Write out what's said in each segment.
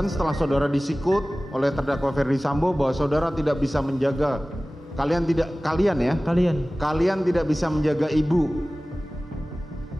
mengatakan setelah saudara disikut oleh terdakwa Ferdi Sambo bahwa saudara tidak bisa menjaga kalian tidak kalian ya Kalian. kalian tidak bisa menjaga ibu.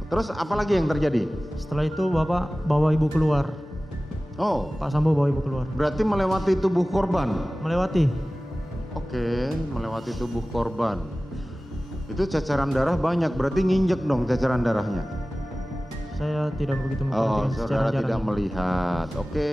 Terus apa lagi yang terjadi? Setelah itu Bapak bawa ibu keluar. Oh, Pak Sambo bawa ibu keluar. berarti melewati tubuh korban. Melewati. Oke, melewati tubuh korban. Itu ceceran darah banyak, berarti nginjek dong ceceran darahnya. Saya tidak begitu Oh, memperhatikan secara saudara jarang. tidak melihat. Oke.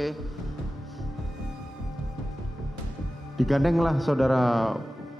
Digandenglah saudara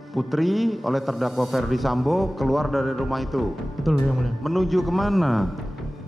Putri oleh terdakwa Ferdi Sambo keluar dari rumah itu. Betul yang mulia. Menuju ke mana?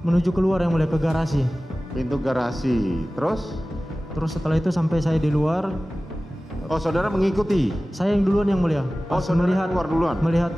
Menuju keluar yang mulia ke garasi. Pintu garasi. Terus? Terus setelah itu sampai saya di luar, Oh, saudara mengikuti. saya yang duluan yang mulia. Oh, saudara melihat keluar duluan. melihat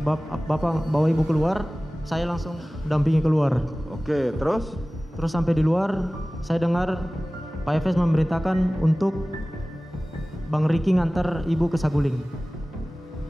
bap, bapak bawa ibu keluar, saya langsung dampingi keluar. Oke, terus? Terus sampai di luar, saya dengar Pak Efes memerintahkan untuk Bang Riki ngantar ibu ke Saguling.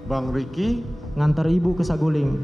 Bang Riki Ngantar ibu ke Saguling.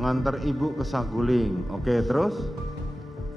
ngantar ibu ke Saguling. Oke, terus?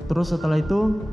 Terus setelah itu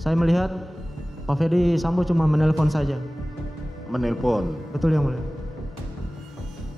saya melihat Pak Fedi Sambo cuma menelpon saja. Menelpon. Betul yang mulia.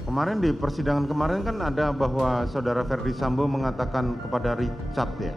Kemarin di persidangan kemarin kan ada bahwa saudara Ferdi Sambo mengatakan kepada Richard ya.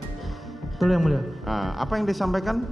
Betul yang mulia. Ah, apa yang disampaikan?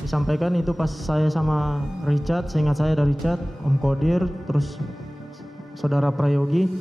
Disampaikan itu pas saya sama Richard, seingat saya dari Richard, Om Kodir, terus saudara Prayogi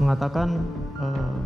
mengatakan eh,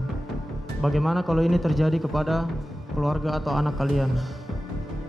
bagaimana kalau ini terjadi kepada keluarga atau anak kalian.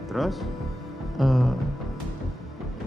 Terus? Eh,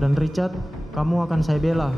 dan Richard, kamu akan saya bela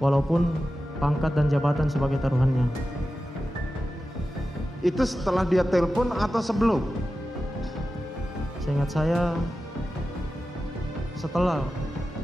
walaupun pangkat dan jabatan sebagai taruhannya. Itu setelah dia telepon atau sebelum? Seingat saya setelah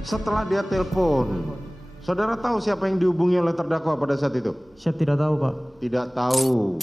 Setelah dia telepon. Saudara tahu siapa yang dihubungi oleh terdakwa pada saat itu? saya tidak tahu pak. Tidak tahu.